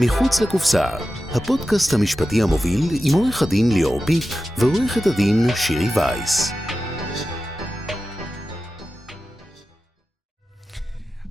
מחוץ לקופסה, הפודקאסט המשפטי המוביל עם עורך הדין ליאור פיק ועורכת הדין שירי וייס.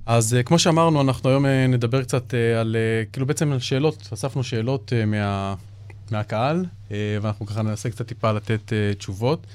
אז כמו שאמרנו, אנחנו היום נדבר קצת על, כאילו בעצם על שאלות, אספנו שאלות מה, מהקהל, ואנחנו ככה ננסה קצת טיפה לתת תשובות.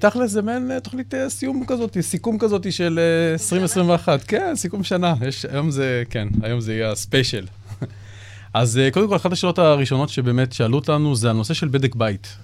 תכל'ס זה מעין תוכנית סיום כזאת, סיכום כזאת של 2021. כן, סיכום שנה. יש, היום זה, כן, היום זה יהיה הספיישל. אז קודם כל, אחת השאלות הראשונות שבאמת שאלו אותנו זה הנושא של בדק בית.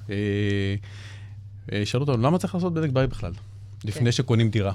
שאלו אותנו, למה צריך לעשות בדק בית בכלל, לפני שקונים דירה?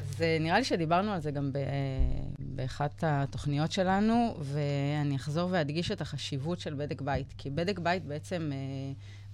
אז נראה לי שדיברנו על זה גם באחת התוכניות שלנו, ואני אחזור ואדגיש את החשיבות של בדק בית. כי בדק בית בעצם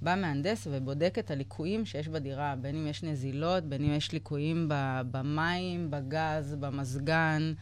בא מהנדס ובודק את הליקויים שיש בדירה, בין אם יש נזילות, בין אם יש ליקויים במים, בגז, במזגן.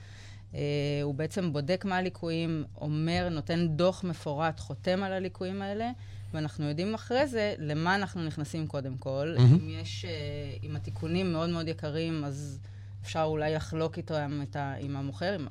Uh, הוא בעצם בודק מה הליקויים, אומר, נותן דוח מפורט, חותם על הליקויים האלה, ואנחנו יודעים אחרי זה למה אנחנו נכנסים קודם כל. Mm-hmm. אם יש, uh, אם התיקונים מאוד מאוד יקרים, אז אפשר אולי לחלוק איתו עם, עם המוכר, עם,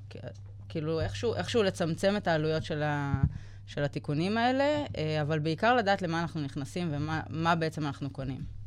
כאילו איכשהו, איכשהו לצמצם את העלויות של, ה, של התיקונים האלה, uh, אבל בעיקר לדעת למה אנחנו נכנסים ומה בעצם אנחנו קונים.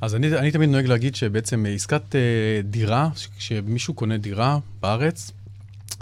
אז אני, אני תמיד נוהג להגיד שבעצם עסקת אה, דירה, כשמישהו קונה דירה בארץ,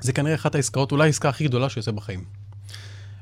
זה כנראה אחת העסקאות, אולי העסקה הכי גדולה שהוא עושה בחיים.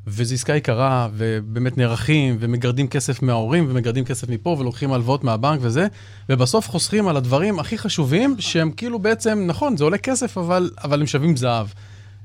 וזו עסקה יקרה, ובאמת נערכים, ומגרדים כסף מההורים, ומגרדים כסף מפה, ולוקחים הלוואות מהבנק וזה, ובסוף חוסכים על הדברים הכי חשובים, שהם כאילו בעצם, נכון, זה עולה כסף, אבל, אבל הם שווים זהב.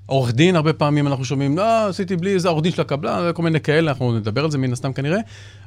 עורך דין, הרבה פעמים אנחנו שומעים, לא, עשיתי בלי, זה עורך דין של הקבלן, וכל מיני כאלה, אנחנו נדבר על זה מן הסתם כנראה.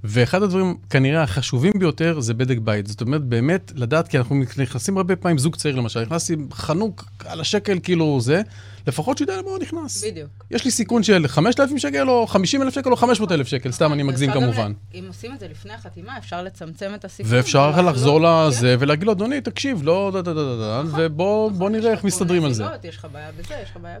ואחד הדברים, כנראה, החשובים ביותר זה בדק בית. זאת אומרת, באמת לדעת, כי אנחנו נכנסים הרבה פעמים, זוג צעיר למשל, נכנס עם חנוק על השקל, כאילו זה, לפחות שידע למה הוא נכנס. בדיוק. יש לי סיכון של 5,000 שקל, או 50,000 שקל, או 500,000 שקל, סתם, אני מגזים כמובן. אם עושים את זה לפני החתימה, אפשר לצמצם את הסיכון. ואפשר לחזור לזה ולהגיד לו, אדוני, תקשיב, לא, דה, דה, דה, דה, ובוא נראה איך מסתדרים על זה. יש לך בעיה בזה, יש לך בעיה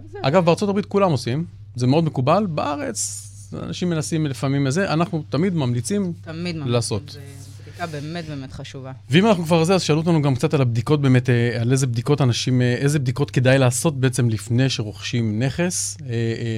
בזה. אגב, בארצות הברית כולם עושים, זה מאוד מקובל. בארץ, אנשים מנסים לפעמים אנחנו תמיד ממליצים תמיד לעשות. בדיקה באמת באמת חשובה. ואם אנחנו כבר זה, אז שאלו אותנו גם קצת על הבדיקות באמת, על איזה בדיקות אנשים, איזה בדיקות כדאי לעשות בעצם לפני שרוכשים נכס,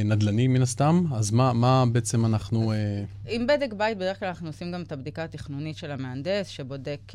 נדל"ני מן הסתם, אז מה, מה בעצם אנחנו... עם בדק בית, בדרך כלל אנחנו עושים גם את הבדיקה התכנונית של המהנדס, שבודק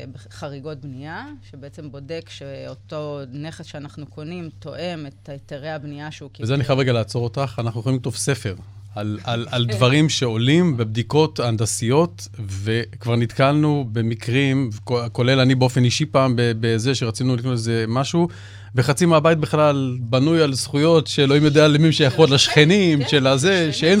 חריגות בנייה, שבעצם בודק שאותו נכס שאנחנו קונים תואם את היתרי הבנייה שהוא קיבל. וזה אני חייב רגע לעצור אותך, אנחנו יכולים לכתוב ספר. על, על, על דברים שעולים בבדיקות הנדסיות, וכבר נתקלנו במקרים, כולל אני באופן אישי פעם, בזה שרצינו לקנות איזה משהו, וחצי מהבית בכלל בנוי על זכויות שאלוהים יודע למי שייכות, לשכנים, של הזה, שאין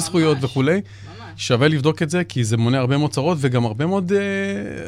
זכויות וכולי. שווה לבדוק את זה, כי זה מונע הרבה מאוד צרות וגם הרבה מאוד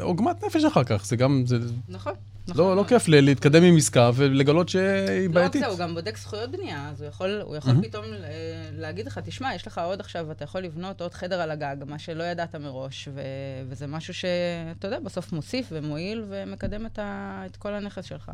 עוגמת נפש אחר כך. זה גם, זה... נכון. לא, לא כיף להתקדם עם עסקה ולגלות שהיא בעייתית. לא רק זה, הוא גם בודק זכויות בנייה, אז הוא יכול, הוא יכול פתאום להגיד לך, תשמע, יש לך עוד עכשיו, אתה יכול לבנות עוד חדר על הגג, מה שלא ידעת מראש, וזה משהו שאתה יודע, בסוף מוסיף ומועיל ומקדם את כל הנכס שלך.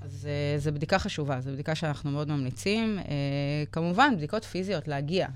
אז זו בדיקה חשובה, זו בדיקה שאנחנו מאוד ממליצים. כמובן, בדיקות פיזיות, להגיע.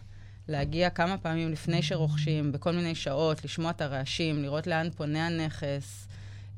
להגיע כמה פעמים לפני שרוכשים, בכל מיני שעות, לשמוע את הרעשים, לראות לאן פונה הנכס.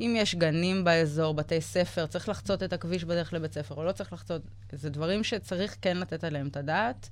אם יש גנים באזור, בתי ספר, צריך לחצות את הכביש בדרך לבית ספר, או לא צריך לחצות, זה דברים שצריך כן לתת עליהם את הדעת.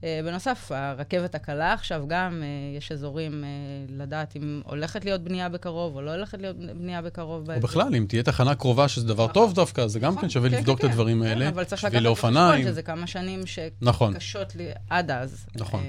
Uh, בנוסף, הרכבת הקלה עכשיו גם, uh, יש אזורים uh, לדעת אם הולכת להיות בנייה בקרוב או לא הולכת להיות בנייה בקרוב. או בכלל, אם תהיה תחנה קרובה שזה דבר טוב דווקא, זה גם כן שווה לבדוק את הדברים האלה. אבל צריך לקחת בחשבון שזה כמה שנים שקשות לי עד אז. נכון.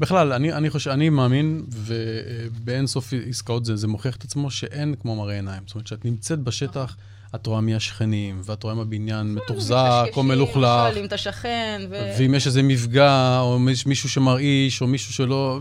בכלל, אני חושב, אני מאמין, ובאין סוף עסקאות זה מוכיח את עצמו, שאין כמו מראה עיניים. זאת אומרת, שאת נמצאת בשטח... את רואה מי השכנים, ואת רואה אם הבניין מתוחזק או מלוכלך. שואלים את השכן. ו... ואם יש איזה מפגע, או מישהו שמרעיש, או מישהו שלא...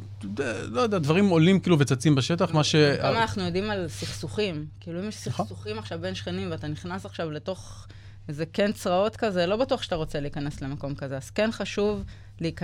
לא יודע, דברים עולים כאילו וצצים בשטח, מה ש... כמה אנחנו יודעים על סכסוכים. כאילו, אם יש סכסוכים עכשיו בין שכנים, ואתה נכנס עכשיו לתוך איזה כן צרעות כזה, לא בטוח שאתה רוצה להיכנס למקום כזה. אז כן חשוב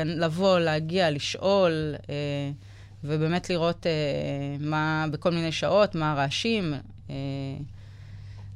לבוא, להגיע, לשאול. אה, ובאמת לראות אה, מה, בכל מיני שעות, מה הרעשים. אה,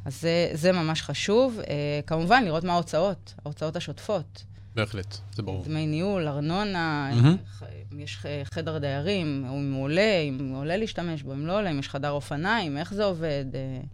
אז זה, זה ממש חשוב. Uh, כמובן, לראות מה ההוצאות, ההוצאות השוטפות. בהחלט, זה ברור. דמי ניהול, ארנונה, mm-hmm. יש חדר דיירים, אם הוא עולה, אם הוא עולה להשתמש בו, אם לא עולה, אם יש חדר אופניים, איך זה עובד. Uh...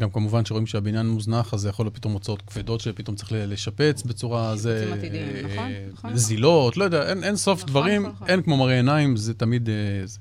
גם כמובן שרואים שהבניין מוזנח, אז זה יכול להיות פתאום הוצאות כבדות שפתאום צריך לשפץ בצורה... זה, שיפוצים עתידיים, אה, נכון, נכון. זילות, לא יודע, אין, אין סוף נכון, דברים, נכון, נכון. אין כמו מראה עיניים, זה תמיד... אה, זה.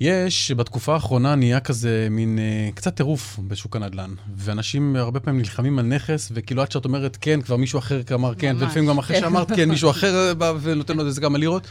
יש, שבתקופה האחרונה נהיה כזה מין אה, קצת טירוף בשוק הנדל"ן, ואנשים הרבה פעמים נלחמים על נכס, וכאילו עד שאת אומרת כן, כבר מישהו אחר אמר כן, ממש, ולפעמים גם אחרי כן. שאמרת כן, מישהו אחר אה, בא ונותן לו איזה כמה לירות.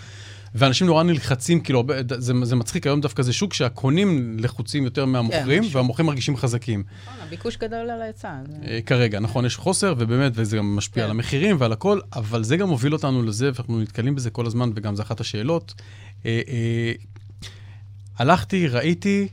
ואנשים נורא נלחצים, כאילו, זה, זה מצחיק, היום דווקא זה שוק שהקונים לחוצים יותר מהמוכרים, משהו. והמוכרים מרגישים חזקים. נכון, הביקוש גדול על ההיצע. זה- אה, כרגע, נכון, יש חוסר, ובאמת, וזה גם משפיע כן. על המחירים ועל הכל, אבל זה גם מוביל אותנו לזה, ואנחנו נתקלים בזה כל הזמן, וגם זו אחת השאלות. הלכתי, ראיתי,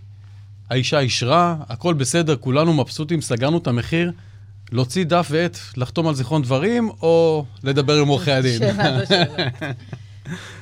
האישה אישרה, הכל בסדר, כולנו מבסוטים, סגרנו את המחיר. להוציא דף ועט, לחתום על זיכרון דברים, או לדבר עם עורכי הדין? שאלה, זו שאלה.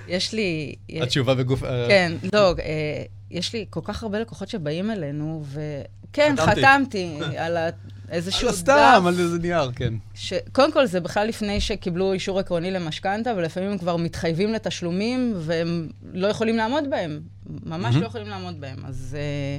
יש לי... התשובה בגוף... כן, לא, אה, יש לי כל כך הרבה לקוחות שבאים אלינו, וכן, חתמתי. חתמתי על ה- איזשהו על דף. סתם, על איזה נייר, כן. ש... קודם כל, זה בכלל לפני שקיבלו אישור עקרוני למשכנתה, ולפעמים הם כבר מתחייבים לתשלומים, והם לא יכולים לעמוד בהם. ממש מהמם. לא יכולים לעמוד בהם. אז, אה,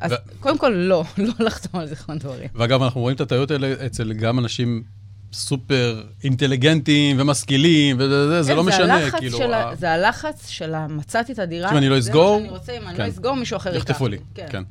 אז ו- קודם כל, לא, לא לחתום על זיכרון דברים. ואגב, אנחנו רואים את הטעויות האלה אצל גם אנשים סופר אינטליגנטים ומשכילים, וזה, זה כן, לא משנה, הלחץ כאילו... של ה... זה הלחץ של. מצאתי את הדירה, אם אני לא זה אסגור, מה שאני רוצה, אם אני כן. לא אסגור, מישהו אחר ייקח. יחטפו לי, כן. כן.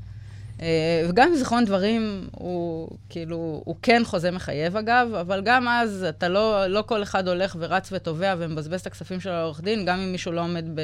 אה, וגם זיכרון דברים הוא כאילו, הוא כן חוזה מחייב אגב, אבל גם אז אתה לא, לא כל אחד הולך ורץ ותובע ומבזבז את הכספים של העורך דין, גם אם מישהו לא עומד ב,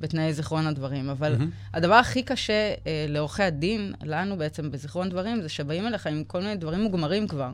בתנאי זיכרון הדברים. אבל מהמם. הדבר הכי קשה אה, לעורכי הדין, לנו בעצם בזיכרון דברים, זה שבאים אליך עם כל מיני דברים מוגמרים כבר.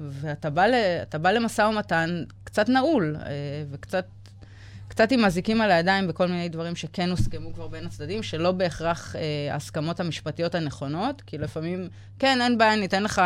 ואתה בא, ל, בא למשא ומתן קצת נעול, אה, וקצת קצת עם אזיקים על הידיים בכל מיני דברים שכן הוסכמו כבר בין הצדדים, שלא בהכרח אה, ההסכמות המשפטיות הנכונות, כי לפעמים, כן, אין בעיה, ניתן לך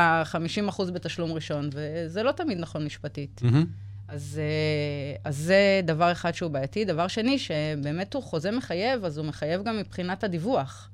50% בתשלום ראשון, וזה לא תמיד נכון משפטית. מהמם. אז, אה, אז זה דבר אחד שהוא בעייתי. דבר שני, שבאמת הוא חוזה מחייב, אז הוא מחייב גם מבחינת הדיווח,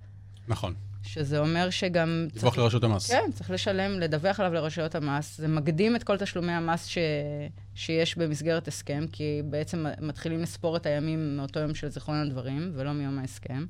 נכון. שזה אומר שגם... דיווח לרשות המס. כן, צריך לשלם, לדווח עליו לרשויות המס. זה מקדים את כל תשלומי המס ש... שיש במסגרת הסכם, כי בעצם מתחילים לספור את הימים מאותו יום של זיכרון הדברים, ולא מיום ההסכם.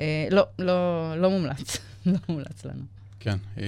אה, לא, לא, לא מומלץ. לא מומלץ לנו. כן. אה,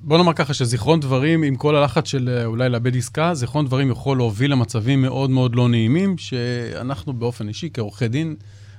בוא נאמר ככה שזיכרון דברים, עם כל הלחץ של אה, אולי לאבד עסקה, זיכרון דברים יכול להוביל למצבים מאוד מאוד לא נעימים, שאנחנו באופן אישי, כעורכי דין,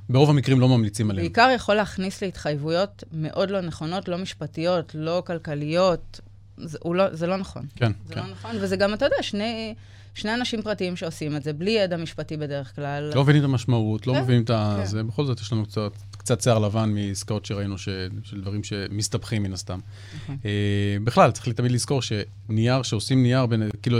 ברוב המקרים לא ממליצים עליהם. בעיקר יכול להכניס להתחייבויות מאוד לא נכונות, לא משפטיות, לא כלכליות. זה, לא, זה לא נכון. כן, זה כן. לא נכון, וזה גם, אתה יודע, שני, שני אנשים פרטיים שעושים את זה, בלי ידע משפטי בדרך כלל. לא מבינים את המשמעות, לא כן, מבינים את ה... כן. זה, בכל זאת יש לנו קצת, קצת שיער לבן מעסקאות שראינו, ש, של דברים שמסתבכים מן הסתם. נכון. אה, בכלל, צריך תמיד לזכור שנייר, שעושים נייר, בין, כאילו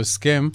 הסכם,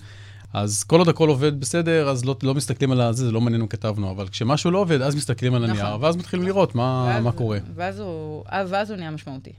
אז כל עוד הכל עובד בסדר, אז לא, לא מסתכלים על זה, זה לא מעניין אם כתבנו, אבל כשמשהו לא עובד, אז מסתכלים על הנייר, נכון. ואז מתחילים לראות מה, ואז- מה קורה. ואז הוא, אה, ואז הוא נהיה משמעותי.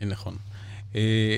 נכון. אה,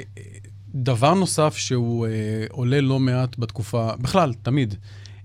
דבר נוסף שהוא אה, עולה לא מעט בתקופה, בכלל, תמיד,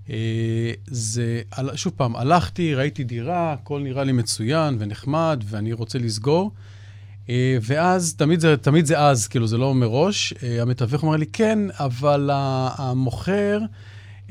אה, זה, שוב פעם, הלכתי, ראיתי דירה, הכל נראה לי מצוין ונחמד, ואני רוצה לסגור. אה, ואז, תמיד זה, תמיד זה אז, כאילו, זה לא מראש. אה, המתווך אומר לי, כן, אבל המוכר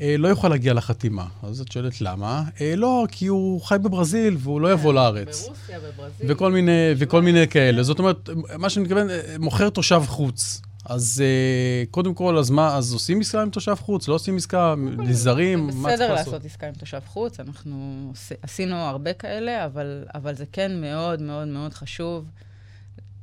אה, לא יוכל להגיע לחתימה. אז את שואלת, למה? לא, כי הוא חי בברזיל והוא לא יבוא לארץ. ברוסיה, בברזיל. וכל מיני, וכל מיני כאלה. זאת אומרת, מה שאני מתכוון, מוכר תושב חוץ. אז אה, קודם כל, אז מה, אז עושים עסקה עם תושב חוץ? לא עושים עסקה? זה מה צריך בסדר לעשות? לעשות עסקה עם תושב חוץ, אנחנו עש- עשינו הרבה כאלה, אבל, אבל זה כן מאוד מאוד מאוד חשוב.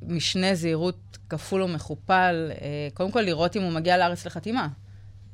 משנה זהירות כפול ומכופל, אה, קודם כל לראות אם הוא מגיע לארץ לחתימה.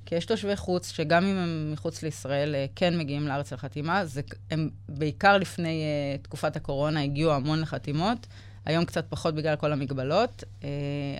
כי יש תושבי חוץ שגם אם הם מחוץ לישראל, אה, כן מגיעים לארץ לחתימה. זה, הם בעיקר לפני uh, תקופת הקורונה הגיעו המון לחתימות, היום קצת פחות בגלל כל המגבלות,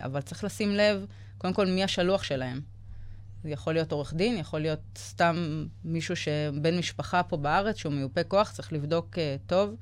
אבל צריך לשים לב, קודם כל, מי השלוח שלהם. זה יכול להיות עורך דין, יכול להיות סתם מישהו שבן משפחה פה בארץ, שהוא מיופה כוח, צריך לבדוק טוב.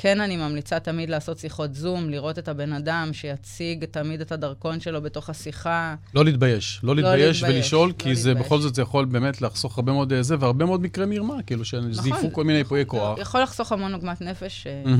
כן, אני ממליצה תמיד לעשות שיחות זום, לראות את הבן אדם, שיציג תמיד את הדרכון שלו בתוך השיחה. לא להתבייש. לא לא להתבייש ולשאול, לא כי זה להתבייש. בכל זאת זה יכול באמת לחסוך הרבה מאוד אה, זה, והרבה מאוד מקרי מרמה, כאילו, שזייפו כל מיני ייפויי כוח. יכול לחסוך המון עוגמת נפש, אה.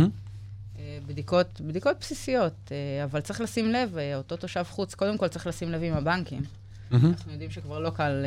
אה, בדיקות, בדיקות בסיסיות, אבל צריך לשים לב, אותו תושב חוץ, קודם כל צריך לשים לב עם הבנקים. אנחנו יודעים שכבר לא קל,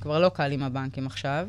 כבר לא קל עם הבנקים עכשיו.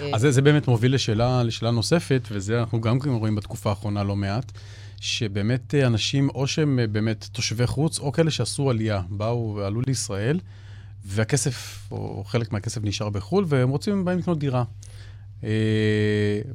אה, אז זה, זה באמת מוביל לשאלה, לשאלה נוספת, וזה אנחנו גם כן רואים בתקופה האחרונה לא מעט, שבאמת אה, אנשים, או שהם אה, באמת תושבי חוץ, או כאלה שעשו עלייה, באו ועלו לישראל, והכסף, או חלק מהכסף נשאר בחו"ל, והם רוצים, הם באים לקנות דירה.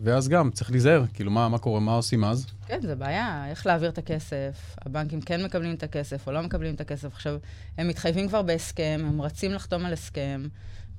ואז גם, צריך להיזהר, כאילו, מה, מה קורה, מה עושים אז? כן, זה בעיה, איך להעביר את הכסף. הבנקים כן מקבלים את הכסף או לא מקבלים את הכסף. עכשיו, הם מתחייבים כבר בהסכם, הם רצים לחתום על הסכם,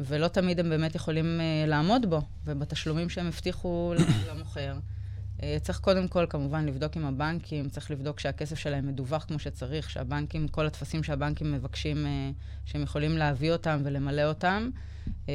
ולא תמיד הם באמת יכולים uh, לעמוד בו, ובתשלומים שהם הבטיחו למוכר. Uh, צריך קודם כל, כמובן, לבדוק עם הבנקים, צריך לבדוק שהכסף שלהם מדווח כמו שצריך, שהבנקים, כל הטפסים שהבנקים מבקשים, uh, שהם יכולים להביא אותם ולמלא אותם. Uh,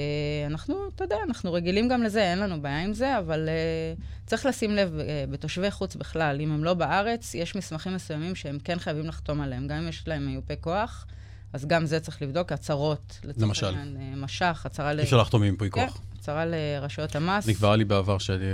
אנחנו, אתה יודע, אנחנו רגילים גם לזה, אין לנו בעיה עם זה, אבל uh, צריך לשים לב, uh, בתושבי חוץ בכלל, אם הם לא בארץ, יש מסמכים מסוימים שהם כן חייבים לחתום עליהם, גם אם יש להם מיופה כוח. אז גם זה צריך לבדוק, הצהרות. למשל. אה, משך, הצהרה ל... אי אפשר לחתום עם ייפוי כן, כוח. הצהרה לרשויות המס. היה לי בעבר שאני,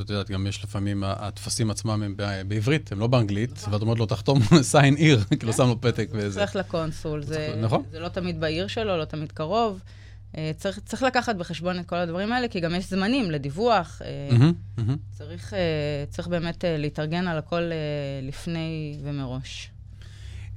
את יודעת, גם יש לפעמים, הטפסים עצמם הם בעברית, הם לא באנגלית, נכון. ואת אומרת לו, תחתום סיין עיר, כאילו שם לו פתק וזה. צריך לקונסול, זה, נכון. זה לא תמיד בעיר שלו, לא תמיד קרוב. אה, צריך, צריך לקחת בחשבון את כל הדברים האלה, כי גם יש זמנים לדיווח. אה, אה, צריך באמת להתארגן על הכל לפני ומראש.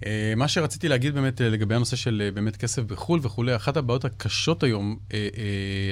אה, מה שרציתי להגיד באמת אה, לגבי הנושא של אה, באמת כסף בחו"ל וכולי, אחת הבעיות הקשות היום,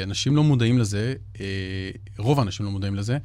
אנשים לא מודעים לזה, רוב האנשים לא מודעים לזה,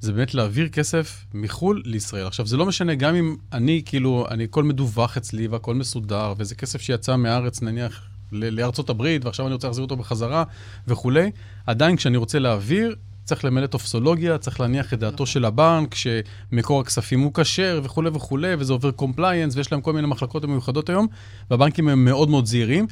זה באמת להעביר כסף מחו"ל לישראל. עכשיו, זה לא משנה, גם אם אני, כאילו, אני, הכל מדווח אצלי והכל מסודר, וזה כסף שיצא מהארץ, נניח, לארצות הברית, ועכשיו אני רוצה להחזיר אותו בחזרה וכולי, עדיין כשאני רוצה להעביר, צריך למלא טופסולוגיה, צריך להניח את דעתו של הבנק, שמקור הכספים הוא כשר וכולי וכולי, וזה עובר compliance, ויש להם כל מיני מחלקות מיוחדות היום, והבנקים הם מאוד מאוד זהירים.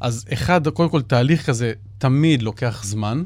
אז אחד, קודם כל, תהליך כזה תמיד לוקח זמן,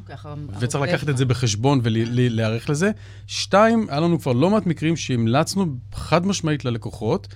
וצריך לקחת את זה בחשבון ולהיערך לזה. שתיים, היה לנו כבר לא מעט מקרים שהמלצנו חד משמעית ללקוחות,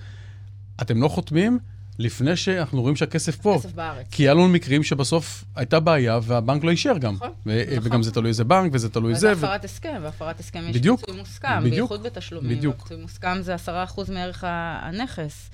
אתם לא חותמים, לפני שאנחנו רואים שהכסף פה. הכסף בארץ. כי היה לנו מקרים שבסוף הייתה בעיה והבנק לא אישר גם. נכון, ו- נכון. וגם זה תלוי איזה בנק וזה תלוי זה. זה. וזה הפרת הסכם, והפרת הסכם יש בדיוק, פיצוי מוסכם, בדיוק, בייחוד בתשלומים. בדיוק. פיצוי מוסכם זה 10% מערך הנכס.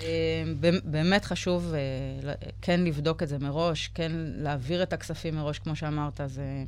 אה, באמת חשוב אה, כן לבדוק את זה מראש, כן להעביר את הכספים מראש, כמו שאמרת, זה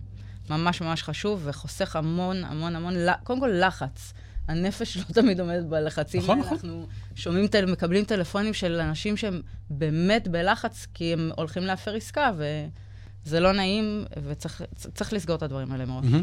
ממש ממש חשוב, וחוסך המון המון המון, קודם כל לחץ. הנפש לא תמיד עומדת בלחצים נכון. נכון. אנחנו שומעים, מקבלים טלפונים של אנשים שהם באמת בלחץ, כי הם הולכים להפר עסקה, וזה לא נעים, וצריך צריך לסגור את הדברים האלה מראש. מהמם.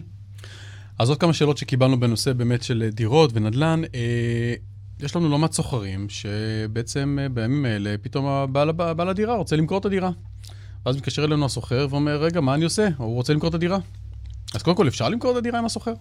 אז עוד כמה שאלות שקיבלנו בנושא באמת של דירות ונדל"ן. אה, יש לנו לא מעט סוחרים שבעצם אה, בימים האלה פתאום הבעל, בעל הדירה רוצה למכור את הדירה. ואז מתקשר אלינו הסוחר ואומר, רגע, מה אני עושה? הוא רוצה למכור את הדירה. אז קודם כל, אפשר למכור את הדירה עם הסוחר?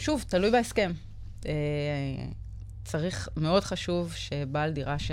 שוב, תלוי בהסכם. אה, צריך, מאוד חשוב שבעל דירה ש...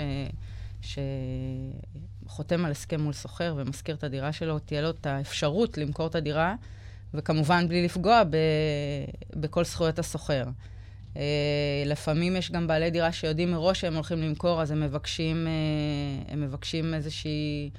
שחותם על הסכם מול סוחר ומשכיר את הדירה שלו, תהיה לו את האפשרות למכור את הדירה, וכמובן בלי לפגוע ב... בכל זכויות הסוחר. אה, לפעמים יש גם בעלי דירה שיודעים מראש שהם הולכים למכור, אז הם מבקשים, אה, הם מבקשים איזושהי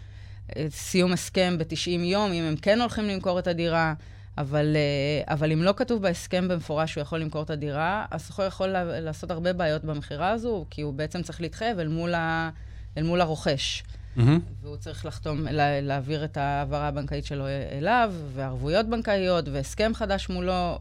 אה, סיום הסכם ב-90 יום, אם הם כן הולכים למכור את הדירה. אבל, אה, אבל אם לא כתוב בהסכם במפורש שהוא יכול למכור את הדירה, הסוחר יכול לעשות הרבה בעיות במכירה הזו, כי הוא בעצם צריך להתחייב אל מול, ה, אל מול הרוכש. מהמם. והוא צריך לחתום, לה, להעביר את ההעברה הבנקאית שלו אליו, וערבויות בנקאיות, והסכם חדש מולו,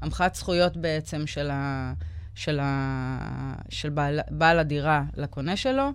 והמחאת זכויות בעצם של, ה, של, ה, של בעל, בעל הדירה לקונה שלו.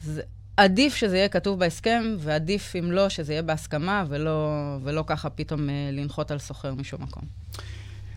זה, עדיף שזה יהיה כתוב בהסכם, ועדיף, אם לא, שזה יהיה בהסכמה, ולא, ולא ככה פתאום אה, לנחות על סוחר משום מקום.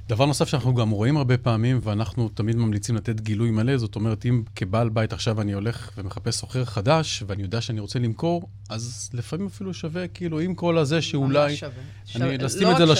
דבר נוסף שאנחנו גם רואים הרבה פעמים, ואנחנו תמיד ממליצים לתת גילוי מלא, זאת אומרת, אם כבעל בית עכשיו אני הולך ומחפש סוחר חדש, ואני יודע שאני רוצה למכור, אז לפעמים אפילו שווה, כאילו, עם כל הזה שאולי... שווה. אני לשים לא את זה על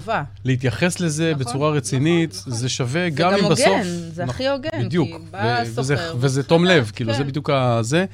שווה. להתייחס לזה נכון, בצורה רצינית, נכון, נכון. זה שווה, זה גם אם גם בסוף... הוגן, זה נכ- הכי הוגן, בדיוק, כי בא ו- וזה- תום לב, כאילו, זה כן. בדיוק הזה.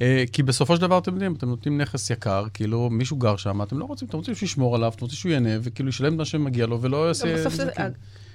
אה, כי בסופו של דבר, אתם יודעים, אתם נותנים נכס יקר, כאילו, מישהו גר שם, אתם לא רוצים, אתם רוצים שהוא ישמור עליו, אתם רוצים שהוא ייהנה, וכאילו ישלם את מה שמגיע לו, ולא גם יעשה...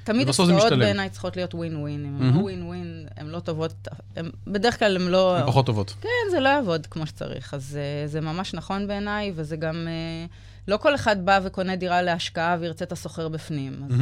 תמיד משתלם. בעיניי צריכות להיות ווין ווין. אם הן. לא ווין ווין, הן לא טובות, הן- בדרך כלל הן לא... הן פחות טובות. כן, זה לא יעבוד כמו שצריך. אז אה, זה ממש נכון בעיניי, וזה גם... אה, לא כל אחד בא וקונה דירה להשקעה וירצה את הסוחר בפנים. אז.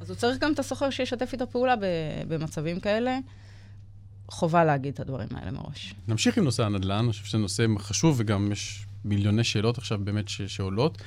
אז הוא צריך גם את הסוחר שישתף איתו פעולה ב- במצבים כאלה. חובה להגיד את הדברים האלה מראש. נמשיך עם נושא הנדל"ן, אני חושב שזה נושא חשוב, וגם יש מיליוני שאלות עכשיו באמת ש- שעולות.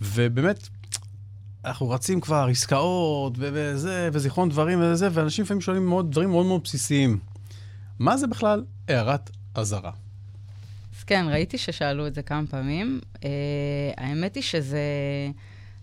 ובאמת, אנחנו רצים כבר עסקאות וזה, וזיכרון דברים וזה, ואנשים לפעמים שואלים מאוד, דברים מאוד מאוד בסיסיים. מה זה בכלל הערת אזהרה? אז כן, ראיתי ששאלו את זה כמה פעמים. Uh, האמת היא שזה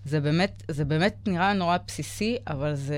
זה באמת, זה באמת נראה נורא בסיסי, אבל זה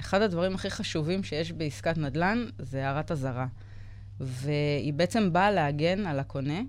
אחד הדברים הכי חשובים שיש בעסקת נדל"ן, זה הערת אזהרה. והיא בעצם באה להגן על הקונה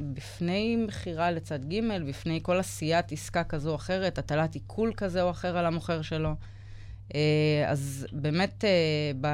בפני מכירה לצד ג', בפני כל עשיית עסקה כזו או אחרת, הטלת עיכול כזה או אחר על המוכר שלו. אה, אז באמת, אה,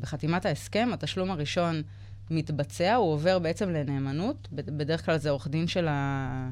בחתימת ההסכם, התשלום הראשון מתבצע, הוא עובר בעצם לנאמנות, בדרך כלל זה עורך דין של, ה...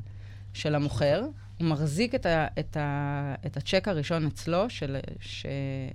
של המוכר. הוא מחזיק את, ה, את, ה, את הצ'ק הראשון אצלו, של, ש,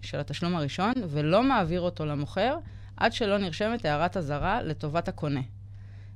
של התשלום הראשון, ולא מעביר אותו למוכר, עד שלא נרשמת הערת אזהרה לטובת הקונה.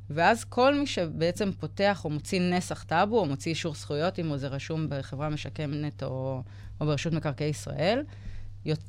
ואז כל מי שבעצם פותח או מוציא נסח טאבו, או מוציא אישור זכויות, אם זה רשום בחברה משקמת או, או ברשות מקרקעי ישראל,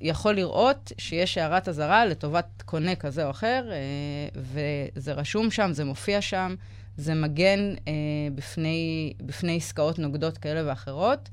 יכול לראות שיש הערת אזהרה לטובת קונה כזה או אחר, אה, וזה רשום שם, זה מופיע שם, זה מגן אה, בפני, בפני עסקאות נוגדות כאלה ואחרות,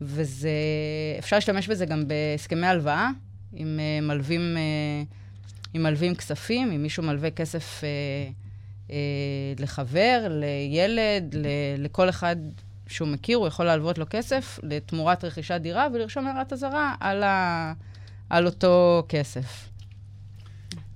וזה, אפשר להשתמש בזה גם בהסכמי הלוואה, אם אה, מלווים, מלווים כספים, אם מישהו מלווה כסף אה, לחבר, לילד, ל, לכל אחד שהוא מכיר, הוא יכול להלוות לו כסף לתמורת רכישת דירה ולרשום הערת אזהרה על, על אותו כסף.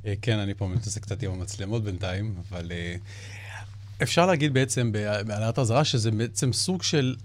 אה, כן, אני פה מתעסק קצת עם המצלמות בינתיים, אבל... אה, אפשר להגיד בעצם בהעלאת אזהרה שזה בעצם סוג של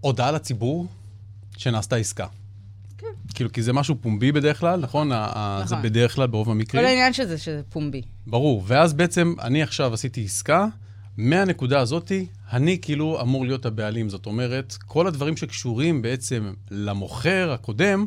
הודעה לציבור שנעשתה עסקה. כן. כאילו, כי זה משהו פומבי בדרך כלל, נכון? נכון. זה בדרך כלל ברוב המקרים. כל העניין שזה שזה פומבי. ברור. ואז בעצם, אני עכשיו עשיתי עסקה, מהנקודה הזאתי, אני כאילו אמור להיות הבעלים. זאת אומרת, כל הדברים שקשורים בעצם למוכר הקודם,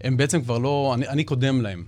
הם בעצם כבר לא, אני, אני קודם להם.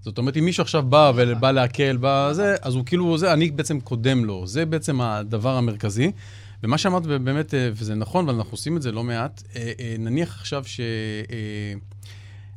זאת אומרת, אם מישהו עכשיו בא ובא להקל בזה, אז הוא כאילו, זה, אני בעצם קודם לו. זה בעצם הדבר המרכזי. ומה שאמרת באמת, אה, וזה נכון, ואנחנו עושים את זה לא מעט, אה, אה, נניח עכשיו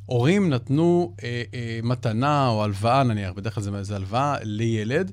שהורים נתנו מתנה או הלוואה, נניח, בדרך כלל זה, הלוואה לילד,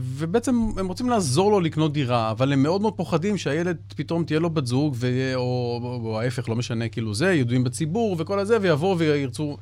ובעצם הם רוצים לעזור לו לקנות דירה, אבל הם מאוד מאוד פוחדים שהילד פתאום תהיה לו בת זוג, ו... או, או ההפך, לא משנה, כאילו זה, ידועים בציבור וכל הזה, ויבואו וירצו...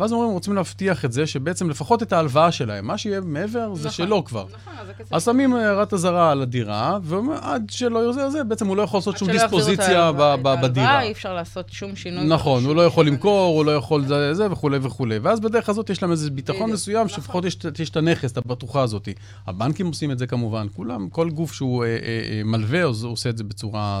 ואז אומרים, רוצים להבטיח את זה, שבעצם לפחות את ההלוואה שלהם, מה שיהיה מעבר זה נכון, שלו כבר. נכון, אז הכסף... אז שמים הערת אזהרה על הדירה, ועד שלא יוחזר זה, בעצם הוא לא יכול לעשות שום דיספוזיציה בדירה. אי אפשר לעשות שום שינוי. נכון, הוא לא יכול למכור, הוא לא יכול זה וכולי וכולי. ואז בדרך הזאת יש להם איזה ביטחון מסוים, נכון. שלפחות יש את הנכס, את הבטוחה הזאת. הבנקים עושים את זה כמובן, כולם, כל גוף שהוא אה, אה, אה, מלווה, עושה את זה בצורה...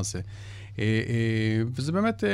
זה. אה, אה, וזה באמת, אה,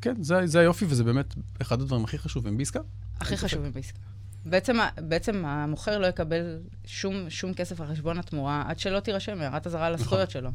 כן, זה, זה היופי, וזה באמת אחד הדברים הכי חשובים בעסקה. הכי חשובים בעסקה. בעצם, בעצם המוכר לא יקבל שום, שום כסף על חשבון התמורה עד שלא תירשם הערת אזהרה על הזכויות נכון. שלו.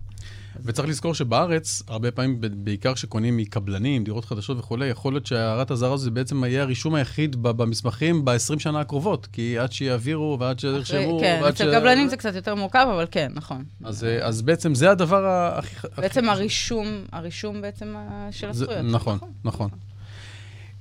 וצריך לזכור שבארץ, הרבה פעמים, בעיקר כשקונים מקבלנים, דירות חדשות וכולי, יכול להיות שהערת אזהרה הזו בעצם יהיה הרישום היחיד במסמכים ב-20 שנה הקרובות, כי עד שיעבירו ועד שירשמו... כן, אצל ש... קבלנים זה קצת יותר מורכב, אבל כן, נכון. אז, אז בעצם זה הדבר הכי... בעצם. הרישום, הרישום בעצם של הזכויות. נכון, נכון.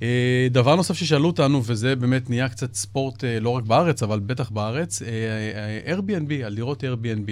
אה, דבר נוסף ששאלו אותנו, וזה באמת נהיה קצת ספורט אה, לא רק בארץ, אבל בטח בארץ, אה, Airbnb, על דירות Airbnb.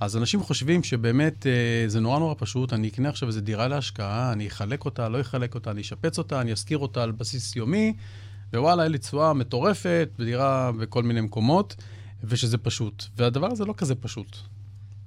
אז אנשים חושבים שבאמת זה נורא נורא פשוט, אני אקנה עכשיו איזו דירה להשקעה, אני אחלק אותה, לא אחלק אותה, אני אשפץ אותה, אני אשכיר אותה על בסיס יומי, ווואלה, אין לי תשואה מטורפת, בדירה בכל מיני מקומות, ושזה פשוט. והדבר הזה לא כזה פשוט.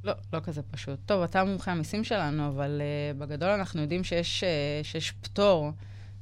לא, לא כזה פשוט. טוב, אתה מומחה המיסים שלנו, אבל uh, בגדול אנחנו יודעים שיש, uh, שיש פטור.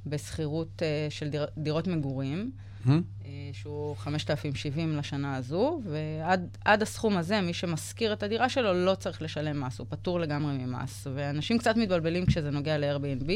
בשכירות uh, של דיר, דירות מגורים, mm-hmm. uh, שהוא 5,070 לשנה הזו, ועד הסכום הזה, מי שמשכיר את הדירה שלו לא צריך לשלם מס, הוא פטור לגמרי ממס. ואנשים קצת מתבלבלים כשזה נוגע ל-Airbnb.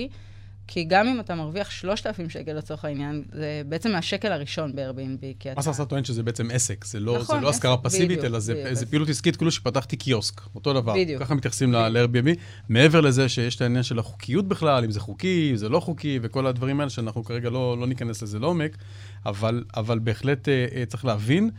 כי גם אם אתה מרוויח 3,000 שקל לצורך העניין, זה בעצם מהשקל הראשון ב-Airbnb. אתה... מס הכנסה טוען שזה בעצם עסק, זה לא, נכון, לא השכרה פסיבית, בדיוק, אלא זה, בדיוק. זה פעילות עסקית, כאילו שפתחתי קיוסק, אותו דבר. בדיוק. ככה מתייחסים ל-Airbnb. מעבר לזה שיש את העניין של החוקיות בכלל, אם זה חוקי, אם זה לא חוקי, וכל הדברים האלה שאנחנו כרגע לא, לא ניכנס לזה לעומק, אבל, אבל בהחלט אה, אה, צריך להבין.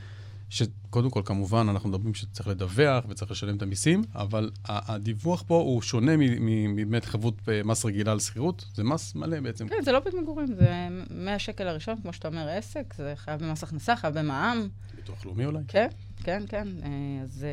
שקודם כל, כמובן, אנחנו מדברים שצריך לדווח וצריך לשלם את המיסים, אבל הדיווח פה הוא שונה מבאמת חבות אה, מס רגילה על שכירות, זה מס מלא בעצם. כן, זה לא בית מגורים, זה 100 שקל הראשון, כמו שאתה אומר, עסק, זה חייב במס הכנסה, חייב במע"מ. ביטוח לאומי אולי? כן, כן, כן. אה, אז,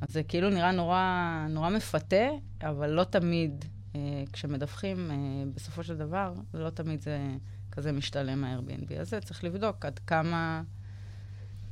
אז זה כאילו נראה נורא, נורא מפתה, אבל לא תמיד כשמדווחים, בסופו של דבר, לא תמיד זה כזה משתלם מה-Airbnb הזה. צריך לבדוק עד כמה,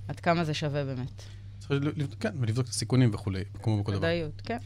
עד כמה זה שווה באמת. צריך לבדוק, כן, ולבדוק את הסיכונים וכולי, כמו בכל דבר. ודאיות, כן.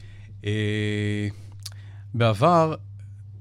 בעבר,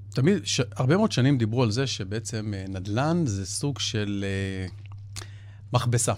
תמיד, ש... הרבה מאוד שנים דיברו על זה שבעצם נדל"ן זה סוג של מכבסה.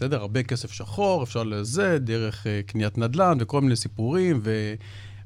בסדר? הרבה כסף שחור, אפשר לזה, דרך uh, קניית נדל"ן וכל מיני סיפורים, ו...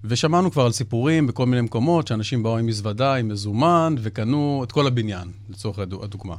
ושמענו כבר על סיפורים בכל מיני מקומות, שאנשים באו עם מזוודה, עם מזומן, וקנו את כל הבניין, לצורך הדוגמה.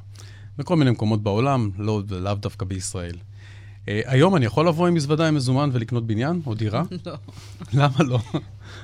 בכל מיני מקומות בעולם, לא, לאו דווקא בישראל. Uh, היום אני יכול לבוא עם מזוודה עם מזומן ולקנות בניין או דירה? לא. למה לא?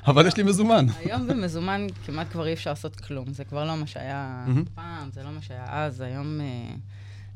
אבל יש לי מזומן. היום במזומן כמעט כבר אי אפשר לעשות כלום. זה כבר לא מה שהיה פעם, זה לא מה שהיה אז. היום... Uh...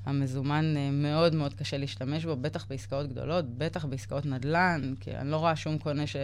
המזומן אה, מאוד מאוד קשה להשתמש בו, בטח בעסקאות גדולות, בטח בעסקאות נדל"ן, כי אני לא רואה שום קונה ש...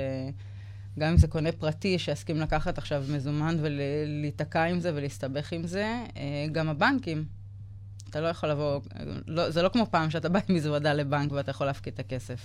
גם אם זה קונה פרטי שיסכים לקחת עכשיו מזומן ולהיתקע עם זה ולהסתבך עם זה, אה, גם הבנקים. אתה לא יכול לבוא, לא, זה לא כמו פעם שאתה בא עם מזוודה לבנק ואתה יכול להפקיד את הכסף.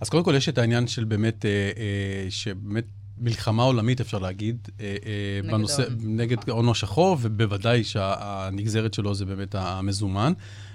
אז קודם כל יש את העניין של באמת, אה, אה, שבאמת מלחמה עולמית, אפשר להגיד, אה, אה, נגד בנושא, ההון. נגד ההון השחור, ובוודאי שהנגזרת שלו זה באמת המזומן.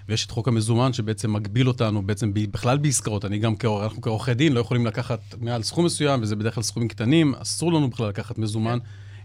ויש את חוק המזומן שבעצם מגביל אותנו בעצם בכלל בעסקאות. אני גם, כאור, אנחנו כעורכי דין לא יכולים לקחת מעל סכום מסוים, וזה בדרך כלל סכומים קטנים, אסור לנו בכלל לקחת מזומן.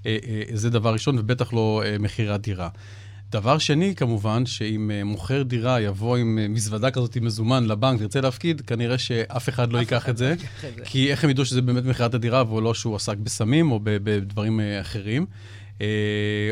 כן. זה דבר ראשון, ובטח לא מחירי הדירה. דבר שני, כמובן, שאם uh, מוכר דירה יבוא עם uh, מזוודה כזאת עם מזומן לבנק וירצה להפקיד, כנראה שאף אחד לא ייקח את זה. כי איך הם ידעו שזה באמת מכירת הדירה, ולא שהוא עסק בסמים או בדברים uh, אחרים.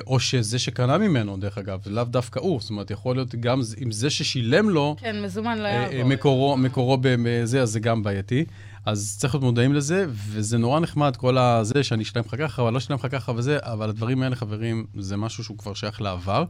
או שזה שקנה ממנו, דרך אגב, לאו דווקא הוא. זאת אומרת, יכול להיות גם עם זה ששילם לו... כן, מזומן לא יעבור. מקורו, מקורו בזה, אז זה גם בעייתי. אז צריך להיות מודעים לזה, וזה נורא נחמד, כל הזה שאני אשלם לך ככה, אבל לא אשלם לך ככה וזה, אבל הדברים האלה, חברים, זה משהו שהוא כבר שייך לעבר.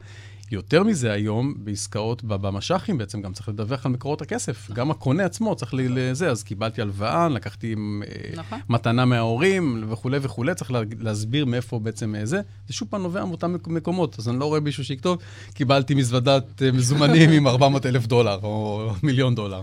יותר מזה היום, בעסקאות במש"חים בעצם גם צריך לדווח על מקורות הכסף. נכון. גם הקונה עצמו צריך לזה, אז קיבלתי הלוואה, לקחתי אה, נכון. מתנה מההורים וכולי וכולי, צריך להסביר מאיפה בעצם אה, זה. זה שוב פעם נובע מאותם מקומות, אז אני לא רואה מישהו שיכתוב, קיבלתי מזוודת אה, מזומנים עם 400 אלף דולר או מיליון דולר.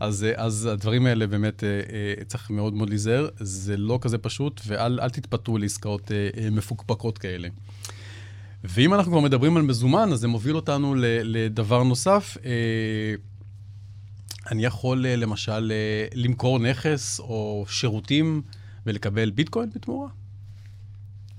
אז, אז הדברים האלה באמת צריך מאוד מאוד להיזהר, זה לא כזה פשוט, ואל תתפתו לעסקאות מפוקפקות כאלה. ואם אנחנו כבר מדברים על מזומן, אז זה מוביל אותנו לדבר נוסף. אה, אני יכול אה, למשל אה, למכור נכס או שירותים ולקבל ביטקוין בתמורה?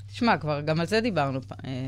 תשמע, כבר גם על זה דיברנו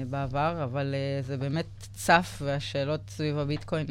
בעבר, אבל זה באמת צף, והשאלות סביב הביטקוין,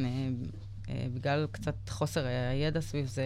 בגלל קצת חוסר הידע סביב זה,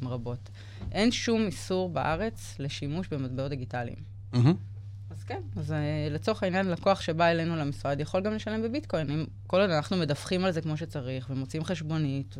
הן רבות. אין שום איסור בארץ לשימוש במטבעות דיגיטליים. Mm-hmm. אז כן, אז uh, לצורך העניין, לקוח שבא אלינו למשרד יכול גם לשלם בביטקוין. אם כל עוד אנחנו מדווחים על זה כמו שצריך, ומוצאים חשבונית,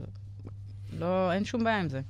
לא, אין שום בעיה עם זה.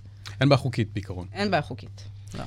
אין בעיה חוקית בעיקרון. אין בעיה חוקית, לא.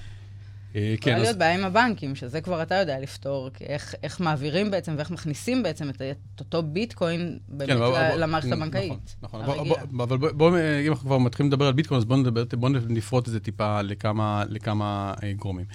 אה, כן, אז... להיות בעיה עם הבנקים, שזה כבר אתה יודע לפתור, איך, איך מעבירים בעצם ואיך מכניסים בעצם את, את אותו ביטקוין באמת כן, ל, למערכת נכון, הבנקאית. נכון, נכון. בוא, אבל בואו, בוא, אם אנחנו כבר מתחילים לדבר על ביטקוין, אז בואו בוא נפרוט את זה טיפה לכמה, לכמה אה, גורמים.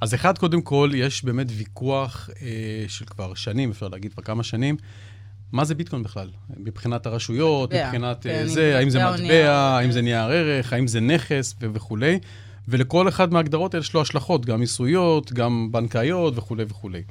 אז אחד, קודם כל, יש באמת ויכוח אה, של כבר שנים, אפשר להגיד כבר כמה שנים, מה זה ביטקוין בכלל? מבחינת הרשויות, מטבע, מבחינת כן, אה, זה, האם זה מטבע, האם זה נייר ערך, האם זה נכס וכולי. ולכל אחד מההגדרות האלה יש לו השלכות, גם מיסויות, גם בנקאיות וכולי וכולי.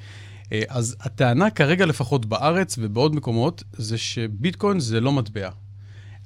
אה, אז הטענה כרגע, לפחות בארץ ובעוד מקומות, זה שביטקוין זה לא מטבע.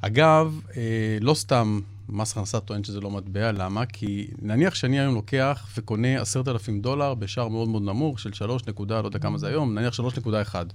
אגב, אה, לא סתם מס הכנסה טוען שזה לא מטבע, למה? כי נניח שאני היום לוקח וקונה עשרת אלפים דולר בשער מאוד מאוד נמוך של שלוש נקודה, לא יודע כמה זה היום, נניח שלוש נקודה אחד.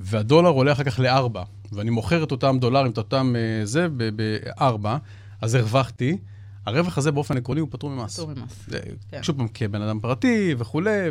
והדולר עולה אחר כך לארבע, ואני מוכר את אותם דולרים, את אותם uh, זה, בארבע, אז הרווחתי. הרווח הזה באופן עקרוני הוא פטור ממס. פטור ממס, כן. שוב פעם, כבן אדם פרטי וכולי,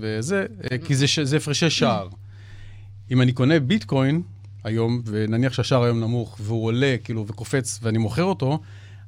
וזה, אה, כי זה, זה הפרשי שער. אם אני קונה ביטקוין היום, ונניח שהשער היום נמוך, והוא עולה, כאילו, וקופץ, ואני מוכר אותו,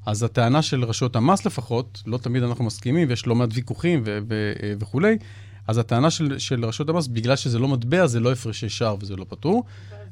אז הטענה של רשויות המס לפחות, לא תמיד אנחנו מסכימים, ויש לא מעט ויכוחים ו- ו- וכולי, אז הטענה של, של רשויות המס, בגלל שזה לא מטבע, זה לא הפרשי שער וזה לא פטור,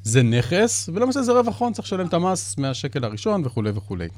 זה נכס, ולמעשה זה רווח הון, צריך לשלם את המס מהשקל הראשון וכולי וכולי.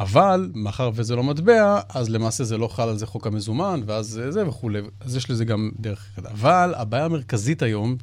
אבל, מאחר וזה לא מטבע, אז למעשה זה לא חל על זה חוק המזומן, ואז זה וכולי, אז יש לזה גם דרך אחרת. אבל הבעיה המרכזית היום,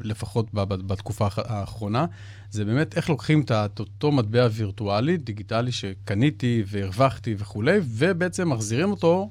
לפחות בתקופה האחרונה, זה באמת איך לוקחים את אותו מטבע וירטואלי, דיגיטלי, שקניתי והרווחתי וכולי, ובעצם מחזירים אותו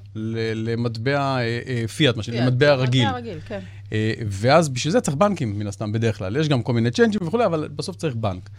למטבע אה, אה, פיאט, מה שנקרא, למטבע רגיל. מטבע רגיל, כן. אה, ואז בשביל זה צריך בנקים, מן הסתם, בדרך כלל. יש גם כל מיני צ'יינג'ים וכולי, אבל בסוף צריך בנק.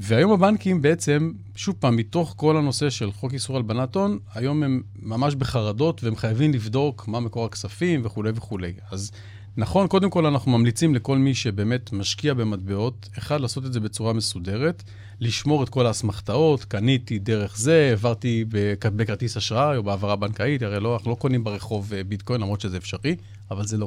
והיום הבנקים בעצם, שוב פעם, מתוך כל הנושא של חוק איסור הלבנת הון, היום הם ממש בחרדות והם חייבים לבדוק מה מקור הכספים וכולי וכולי. אז נכון, קודם כל אנחנו ממליצים לכל מי שבאמת משקיע במטבעות, אחד, לעשות את זה בצורה מסודרת, לשמור את כל האסמכתאות, קניתי דרך זה, העברתי בכרטיס אשראי או בהעברה בנקאית, הרי לא, אנחנו לא קונים ברחוב אה, ביטקוין, למרות שזה אפשרי, אבל זה לא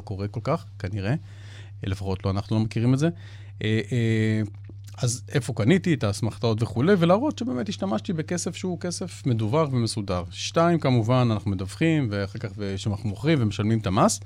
קורה כל כך, כנראה. לפחות לא, אנחנו לא מכירים את זה. אז איפה קניתי את האסמכתאות וכולי, ולהראות שבאמת השתמשתי בכסף שהוא כסף מדווח ומסודר. שתיים, כמובן, אנחנו מדווחים, ואחר כך כשאנחנו מוכרים ומשלמים את המס,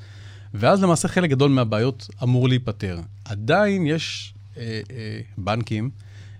ואז למעשה חלק גדול מהבעיות אמור להיפתר. עדיין יש אה, אה, בנקים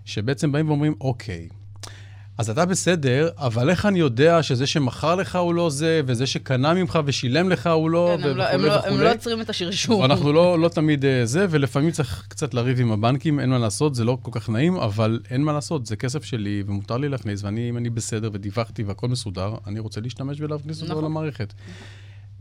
שבעצם באים ואומרים, אוקיי, אז אתה בסדר, אבל איך אני יודע שזה שמכר לך הוא לא זה, וזה שקנה ממך ושילם לך הוא לא, כן, וכולי וכולי? הם לא עוצרים את השרשור. אנחנו לא, לא תמיד אה, זה, ולפעמים צריך קצת לריב עם הבנקים, אין מה לעשות, זה לא כל כך נעים, אבל אין מה לעשות, זה כסף שלי, ומותר לי להכניס, ואם אני בסדר ודיווחתי והכל מסודר, אני רוצה להשתמש ולהכניס אותו נכון. למערכת.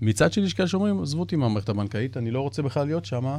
מצד שני, יש כאלה שאומרים, עזבו אותי מהמערכת הבנקאית, אני לא רוצה בכלל להיות שם.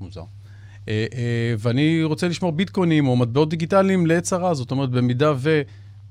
מוזר. אה, אה, ואני רוצה לשמור ביטקוינים או מטבעות דיגיטליים לעת צרה, זאת אומרת, במידה ו...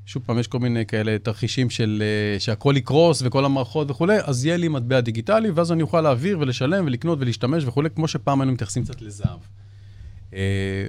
שוב פעם, יש כל מיני כאלה תרחישים של uh, שהכל יקרוס וכל המערכות וכולי, אז יהיה לי מטבע דיגיטלי, ואז אני אוכל להעביר ולשלם ולקנות ולהשתמש וכולי, כמו שפעם היינו מתייחסים קצת לזהב.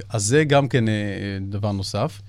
אז זה גם כן דבר נוסף.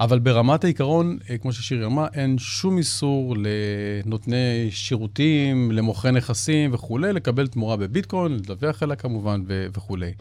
אבל ברמת העיקרון, אה, כמו ששירי אמרה, אין שום איסור לנותני שירותים, למוכרי נכסים וכולי, לקבל תמורה בביטקוין, לדווח עליה כמובן ו- וכולי.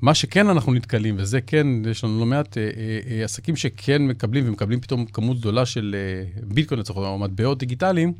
מה שכן אנחנו נתקלים, וזה כן, יש לנו לא מעט אה, אה, אה, עסקים שכן מקבלים, ומקבלים פתאום כמות גדולה של אה, ביטקוין לצורך או מטבעות דיגיטליים,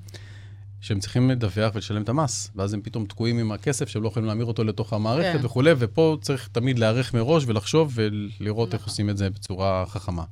שהם צריכים לדווח ולשלם את המס, ואז הם פתאום תקועים עם הכסף, שהם לא יכולים להמיר אותו לתוך המערכת כן. וכולי, ופה צריך תמיד להיערך מראש ולחשוב ולראות איך נכון. עושים את זה בצורה חכמה.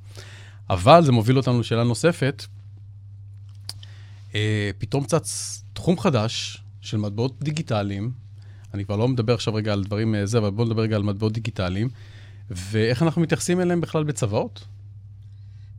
אבל זה מוביל אותנו לשאלה נוספת. אה, פתאום צץ תחום חדש של מטבעות דיגיטליים, אני כבר לא מדבר עכשיו רגע על דברים אה, זה, אבל בואו נדבר רגע על מטבעות דיגיטליים, ואיך אנחנו מתייחסים אליהם בכלל בצוואות.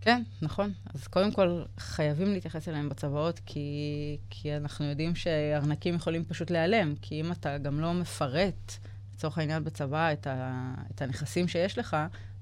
כן, נכון. אז קודם כל, חייבים להתייחס אליהם בצוואות, כי, כי אנחנו יודעים שארנקים יכולים פשוט להיעלם. כי אם אתה גם לא מפרט, לצורך העניין בצבא, את, ה, את הנכסים שיש לך,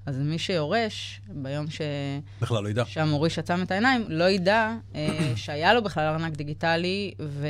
אז מי שיורש, ביום ש... בכלל לא ידע. שהמוריש עצם את העיניים, לא ידע אה, שהיה לו בכלל ארנק דיגיטלי, ו...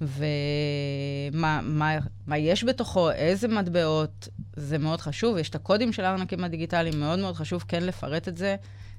ומה מה, מה יש בתוכו, איזה מטבעות, זה מאוד חשוב. יש את הקודים של הארנקים הדיגיטליים, מאוד מאוד חשוב כן לפרט את זה.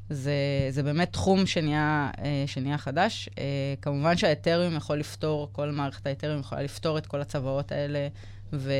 זה, זה באמת תחום שנהיה, אה, שנהיה חדש. אה, כמובן שהאתריום יכול לפתור, כל מערכת האתריום יכולה לפתור את כל הצוואות האלה, ו,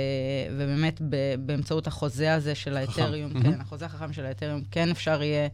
ובאמת ב, באמצעות החוזה הזה של האתריום, כן, mm-hmm. החוזה החכם של האתריום, כן אפשר יהיה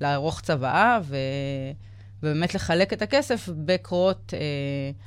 לערוך צוואה, ו, ובאמת לחלק את הכסף בקרות... אה,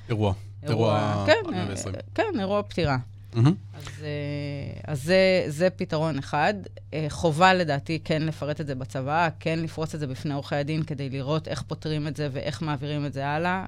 אירוע. אירוע, כן, אה, כן, אירוע פטירה. Mm-hmm. אז, אה, אז זה, זה פתרון אחד. אה, חובה לדעתי כן לפרט את זה בצבא, כן לפרוץ את זה בפני עורכי הדין כדי לראות איך פותרים את זה ואיך מעבירים את זה הלאה.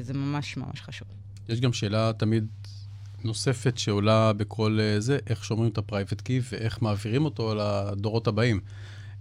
זה ממש ממש חשוב. יש גם שאלה תמיד נוספת שעולה בכל זה, איך שומרים את ה-private key ואיך מעבירים אותו לדורות הבאים.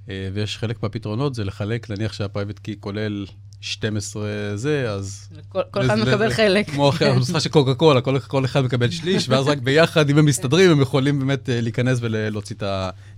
ויש חלק מהפתרונות, זה לחלק, נניח שה-private key כולל 12 זה, אז... כל, כל אחד מקבל חלק. כמו אחרי הנוסחה של קוקה קולה, כל, כל אחד מקבל שליש, ואז רק ביחד, אם הם מסתדרים, הם יכולים באמת אה, להיכנס ולהוציא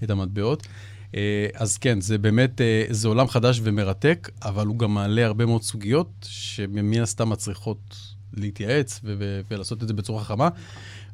את המטבעות. אה, אז כן, זה באמת, אה, זה עולם חדש ומרתק, אבל הוא גם מעלה הרבה מאוד סוגיות, שמן הסתם מצריכות להתייעץ ולעשות את זה בצורה חכמה.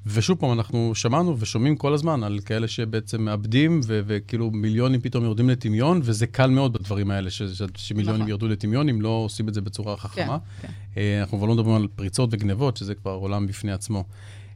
ושוב פעם, אנחנו שמענו ושומעים כל הזמן על כאלה שבעצם מאבדים, ו- וכאילו מיליונים פתאום יורדים לטמיון, וזה קל מאוד בדברים האלה, ש- ש- שמיליונים נכון. ירדו לטמיון, אם לא עושים את זה בצורה חכמה. כן, כן. אנחנו כבר לא מדברים על פריצות וגנבות, שזה כבר עולם בפני עצמו.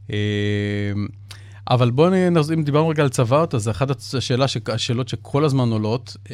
Uh, אבל בואו, אם דיברנו רגע על צוואות, אז אחת השאלה, השאלות שכל הזמן עולות, uh,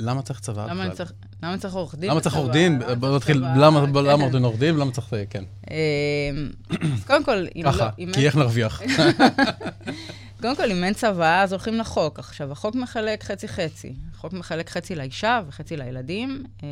למה צריך צוואה בכלל? צריך... למה צריך עורך דין? למה צריך עורך דין? בוא נתחיל, למה עורך דין עורך דין ולמה צריך, כן. אמ, אז קודם כל, אם לא... ככה, כי איך נרוויח? קודם כל, אם אין צוואה, אז הולכים לחוק. עכשיו, החוק מחלק חצי-חצי. החוק מחלק חצי לאישה וחצי לילדים. אה,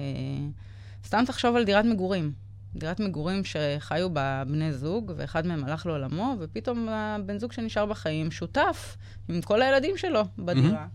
סתם תחשוב על דירת מגורים. דירת מגורים שחיו בה בני זוג, ואחד מהם הלך לעולמו, ופתאום הבן זוג שנשאר בחיים שותף עם כל הילדים שלו בדירה.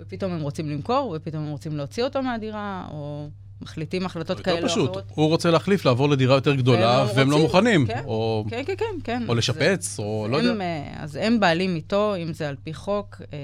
ופתאום הם רוצים למכור, ופתאום הם רוצים להוציא אותו מהדירה, או מחליטים החלטות כאלה או אחרות. פשוט, הוא רוצה להחליף, לעבור לדירה יותר גדולה, והם לא מוכנים. כן, או... כן, כן, כן, כן. או לשפץ, זה, או לא יודע. אה, אז הם בעלים איתו, אם זה על פי חוק, אה,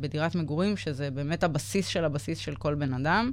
בדירת מגורים, שזה באמת הבסיס של הבסיס של כל בן אדם.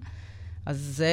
אז זה,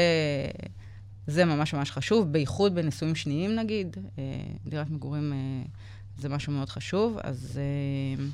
זה ממש ממש חשוב, בייחוד בנישואים שניים נגיד. אה, דירת מגורים אה, זה משהו מאוד חשוב. אז, אה,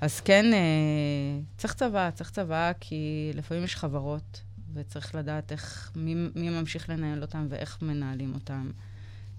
אז כן, אה, צריך צבא, צריך צבא, כי לפעמים יש חברות. וצריך לדעת איך, מי, מי ממשיך לנהל אותם ואיך מנהלים אותם.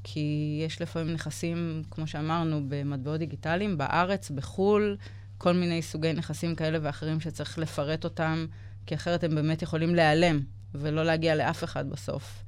כי יש לפעמים נכסים, כמו שאמרנו, במטבעות דיגיטליים, בארץ, בחו"ל, כל מיני סוגי נכסים כאלה ואחרים שצריך לפרט אותם, כי אחרת הם באמת יכולים להיעלם ולא להגיע לאף אחד בסוף.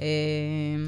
אה,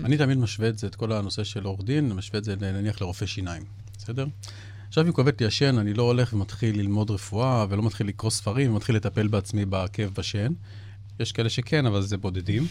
אני תמיד משווה את זה, את כל הנושא של עורך דין, משווה את זה נניח לרופא שיניים, בסדר? עכשיו, אם לי השן, אני לא הולך ומתחיל ללמוד רפואה, ולא מתחיל לקרוא ספרים, ומתחיל לטפל בעצמי בכאב בשן. יש כאלה שכן, אבל זה בודדים.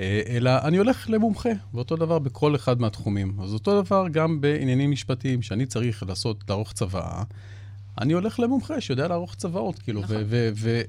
אה, אלא אני הולך למומחה, ואותו דבר בכל אחד מהתחומים. אז אותו דבר גם בעניינים משפטיים, שאני צריך לעשות, לערוך צוואה. אני הולך למומחה שיודע לערוך צוואות, כאילו, נכון.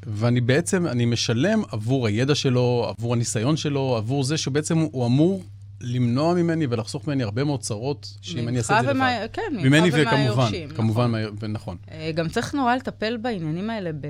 ואני בעצם, אני משלם עבור הידע שלו, עבור הניסיון שלו, עבור זה שבעצם הוא אמור למנוע ממני ולחסוך ממני הרבה מאוד צרות, שאם אני אעשה את זה ומה, לבד. כן, ממך ומהיורשים. כמובן, נכון. נכון. אה, גם צריך נורא לטפל בעניינים האלה ב...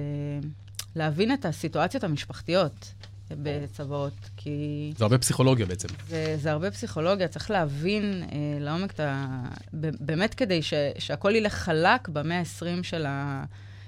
להבין את הסיטואציות המשפחתיות בצוואות, כי... זה הרבה פסיכולוגיה בעצם. זה, זה הרבה פסיכולוגיה, צריך להבין אה, לעומק את ה... באמת כדי ש, שהכל ילך חלק במאה ה-20 של, ה,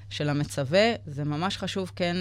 של המצווה, זה ממש חשוב כן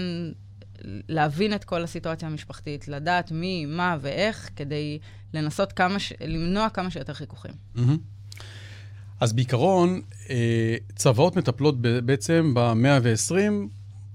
להבין את כל הסיטואציה המשפחתית, לדעת מי, מה ואיך, כדי לנסות כמה, ש... למנוע כמה שיותר חיכוכים. Mm-hmm. אז בעיקרון, אה, צוואות מטפלות בעצם במאה ה-20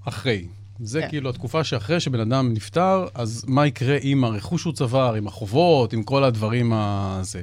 אחרי. זה כן. כאילו התקופה שאחרי שבן אדם נפטר, אז מה יקרה עם הרכוש שהוא צבר, עם החובות, עם כל הדברים הזה.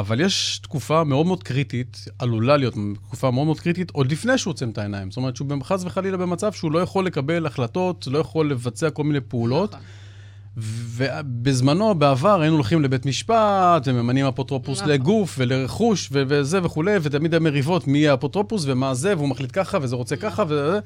אבל יש תקופה מאוד מאוד קריטית, עלולה להיות תקופה מאוד מאוד קריטית, עוד לפני שהוא עוצם את העיניים. זאת אומרת שהוא חס וחלילה במצב שהוא לא יכול לקבל החלטות, לא יכול לבצע כל מיני פעולות. נכון. ובזמנו, בעבר, היינו הולכים לבית משפט, וממנים אפוטרופוס נכון. לגוף ולרכוש ו- וזה וכולי, ותמיד המריבות מי יהיה האפוטרופוס ומה זה, והוא מחליט ככה וזה רוצה ככה, וזה...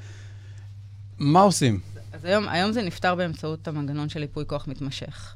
מה עושים? אז היום, היום זה נפתר באמצעות המנגנון של ייפוי כוח מתמשך,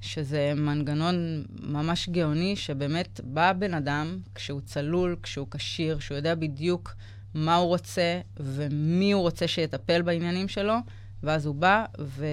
שזה מנגנון ממש גאוני, שבאמת בא בן אדם, כשהוא צלול, כשהוא כשיר, שהוא יודע בדיוק מה הוא רוצה ומי הוא רוצה שיטפל בעניינים שלו, ואז הוא בא ו...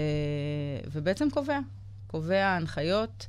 ובעצם קובע. קובע הנחיות,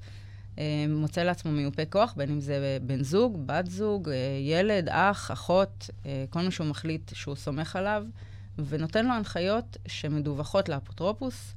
אה, מוצא לעצמו מיופה כוח, בין אם זה בן זוג, בת זוג, אה, ילד, אח, אחות, אה, כל מי שהוא מחליט שהוא סומך עליו. ונותן לו הנחיות שמדווחות לאפוטרופוס,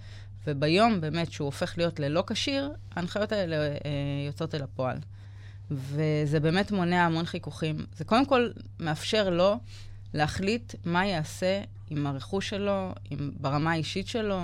וביום באמת שהוא הופך להיות ללא כשיר, ההנחיות האלה אה, יוצאות אל הפועל. וזה באמת מונע המון חיכוכים. זה קודם כל מאפשר לו להחליט מה יעשה עם הרכוש שלו, עם, ברמה האישית שלו,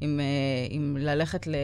עם, אה, עם ללכת ל,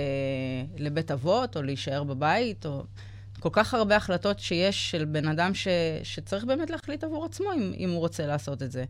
לבית אבות, או להישאר בבית, או... כל כך הרבה החלטות שיש של בן אדם ש, שצריך באמת להחליט עבור עצמו אם, אם הוא רוצה לעשות את זה.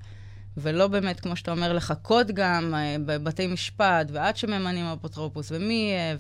ולא באמת, כמו שאתה אומר, לחכות גם אה, בבתי משפט, ועד שממנים אפוטרופוס, ומי יהיה,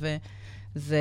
וזה...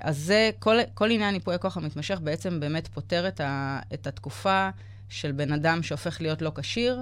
אז זה, כל, כל עניין ייפוי הכוח המתמשך בעצם באמת פותר את, ה, את התקופה של בן אדם שהופך להיות לא כשיר,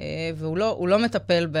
אה, והוא לא, לא מטפל ב,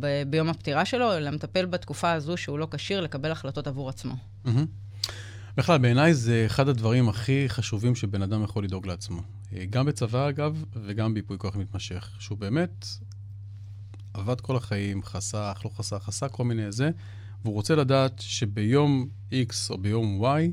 ב, ביום הפטירה שלו, אלא מטפל בתקופה הזו שהוא לא כשיר לקבל החלטות עבור עצמו. Mm-hmm. בכלל, בעיניי זה אחד הדברים הכי חשובים שבן אדם יכול לדאוג לעצמו. גם בצבא, אגב, וגם ביפוי כוח מתמשך. שהוא באמת עבד כל החיים, חסך, לא חסך, חסך כל מיני זה, והוא רוצה לדעת שביום X או ביום Y,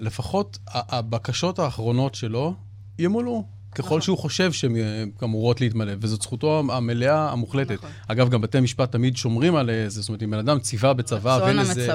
לפחות הבקשות האחרונות שלו ימולאו. ככל נכון. שהוא חושב שהן אה, אמורות להתמלא, וזאת זכותו המלאה, המוחלטת. נכון. אגב, גם בתי משפט תמיד שומרים על זה, זאת אומרת, אם בן אדם ציווה בצבא, ואין איזה,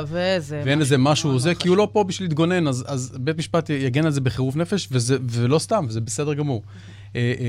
ואין איזה משהו זה, כי הוא לא פה בשביל להתגונן, אז, אז בית משפט יגן על זה בחירוף נפש, וזה, ולא סתם, וזה בסדר גמור. אה, אה,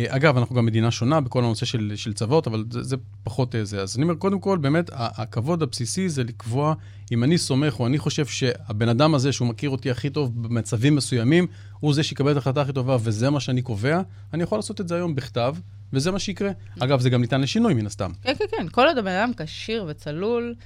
אגב, אנחנו גם מדינה שונה בכל הנושא של, של צוות, אבל זה, זה פחות זה. אז אני אומר, קודם כל, באמת, הכבוד הבסיסי זה לקבוע, אם אני סומך, או אני חושב שהבן אדם הזה, שהוא מכיר אותי הכי טוב במצבים מסוימים, הוא זה שיקבל את ההחלטה הכי טובה, וזה מה שאני קובע, אני יכול לעשות את זה היום בכתב, וזה מה שיקרה. אגב, זה גם ניתן לשינוי, מן הסתם. כן, כן, כן. כל עוד הבן אדם כשיר וצלול, אה,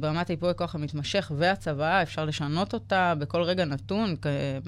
ברמת היפוי הכוח המתמשך והצוואה, אפשר לשנות אותה בכל רגע נתון.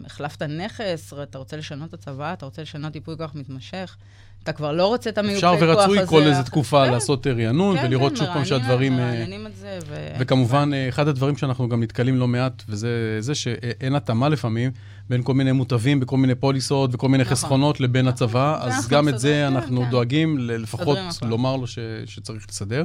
החלפת נכס, אתה רוצה לשנות את הצוואה, אתה רוצה לשנות היפוי כוח מתמשך. אתה כבר לא רוצה את המיופי כוח הזה. אפשר ורצוי כל איזה תקופה כן. לעשות רענון כן, ולראות כן, שוב פעם שהדברים... כן, מרעננים את זה. ו... וכמובן, אחד הדברים שאנחנו גם נתקלים לא מעט, וזה זה שאין התאמה לפעמים בין כל מיני מוטבים בכל מיני פוליסות וכל מיני נכון. חסכונות לבין נכון. הצבא, אז גם את זה אנחנו כן. דואגים לפחות לומר לו ש, שצריך לסדר.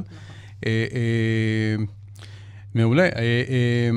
נכון. אה, אה, מעולה. אה, אה,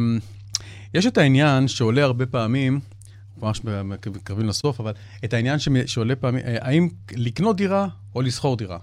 יש את העניין שעולה הרבה פעמים, ממש מתקרבים לסוף, אבל את העניין שעולה פעמים, אה, האם לקנות דירה או לשכור דירה.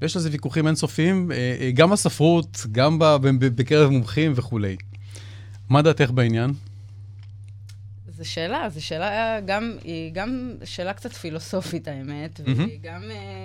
ויש לזה ויכוחים אינסופיים, גם בספרות, גם בקרב מומחים וכולי. מה דעתך בעניין? זו שאלה, זו שאלה גם, היא גם שאלה קצת פילוסופית, האמת, mm-hmm. והיא גם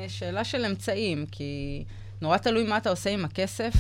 שאלה של אמצעים, כי נורא תלוי מה אתה עושה עם הכסף,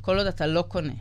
כל עוד אתה לא קונה.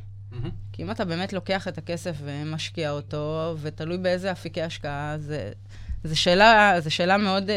כי אם אתה באמת לוקח את הכסף ומשקיע אותו, ותלוי באיזה אפיקי השקעה. זו שאלה, זו שאלה מאוד, אה,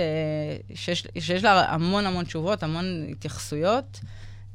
שיש, שיש לה המון המון תשובות, המון התייחסויות.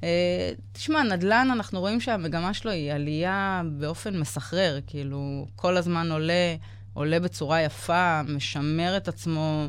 אה, תשמע, נדל"ן, אנחנו רואים שהמגמה שלו היא עלייה באופן מסחרר, כאילו, כל הזמן עולה, עולה בצורה יפה, משמר את עצמו,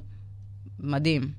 מדהים.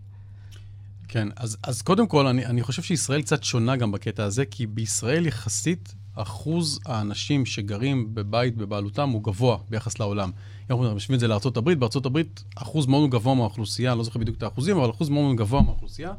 כן, אז, אז קודם כל, אני, אני חושב שישראל קצת שונה גם בקטע הזה, כי בישראל יחסית אחוז האנשים שגרים בבית בבעלותם הוא גבוה ביחס לעולם. אם אנחנו משווים את זה לארה"ב, בארה"ב אחוז מאוד גבוה מהאוכלוסייה, לא זוכר בדיוק את האחוזים, אבל אחוז מאוד גבוה מהאוכלוסייה,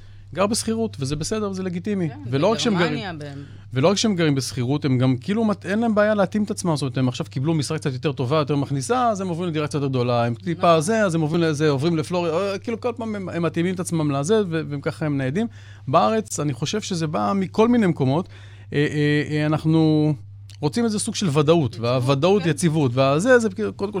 גר בשכירות, וזה בסדר, וזה לגיטימי. כן, ולא רק שהם גרים, ב... ולא רק שהם גרים בשכירות, הם גם כאילו, אין להם בעיה להתאים את עצמם, זאת אומרת, הם עכשיו קיבלו משרה קצת יותר טובה, יותר מכניסה, אז הם עוברים לדירה קצת יותר גדולה, הם טיפה נכון. זה, אז הם עוברים לזה, עוברים לפלורידה, אה, כאילו כל פעם הם, הם מתאימים את עצמם לזה, וככה הם ניידים. בארץ, אני חושב שזה בא מכל מיני מקומות. אה, אה, אנחנו רוצים איזה סוג של ודאות, והוודאות, כן. יציבות, והזה, זה קודם כל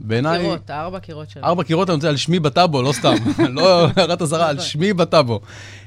בעיניי... קירות, הארבע קירות שלנו. ארבע קירות, אני רוצה על שמי בטאבו, לא סתם. לא הערת אזהרה, על שמי בטאבו.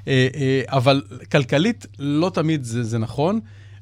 אה, אה, אבל כלכלית, לא תמיד זה נכון.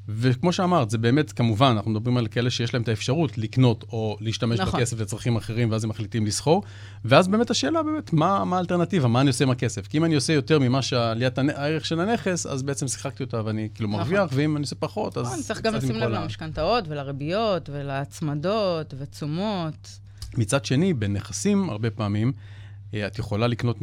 וכמו שאמרת, זה באמת, כמובן, אנחנו מדברים על כאלה שיש להם את האפשרות לקנות או להשתמש נכון. בכסף לצרכים אחרים, ואז הם מחליטים לסחור. ואז באמת השאלה באמת, מה, מה האלטרנטיבה, מה אני עושה עם הכסף? כי אם אני עושה יותר ממה שעליית הערך של הנכס, אז בעצם שיחקתי אותה ואני כאילו נכון. מרוויח, ואם אני עושה פחות, אז... נכון, צריך גם לשים לב למשכנתאות ולריביות ולהצמדות ותשומות. מצד שני, בנכסים, הרבה פעמים, אה, את יכולה לקנות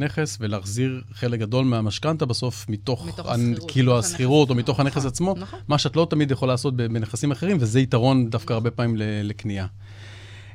נכס ולהחזיר חלק גדול מהמשכנתה בסוף מתוך, מתוך השכירות, כאילו השכירות או מתוך הנכס נכון, עצמו, נכון. מה שאת לא תמיד יכולה לעשות בנכסים אחרים, וזה יתרון דווקא הרבה פעמים לקנייה.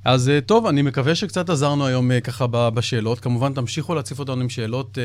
אז אה, טוב, אני מקווה שקצת עזרנו היום אה, ככה בשאלות. כמובן, תמשיכו להציף אותנו עם שאלות,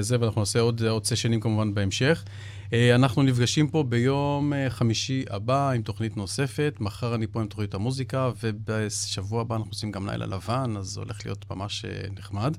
זה, ואנחנו נעשה עוד, עוד סשנים כמובן בהמשך. אה, אנחנו נפגשים פה ביום אה, חמישי הבא עם תוכנית נוספת. מחר אני פה עם תוכנית המוזיקה, ובשבוע הבא אנחנו עושים גם לילה לבן, אז זה הולך להיות ממש אה, נחמד.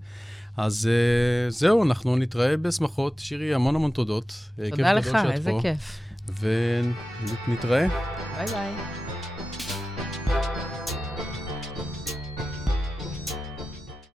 אז זהו, אנחנו נתראה בשמחות. שירי, המון המון תודות. תודה לך, איזה פה. כיף. ונתראה. ביי ביי.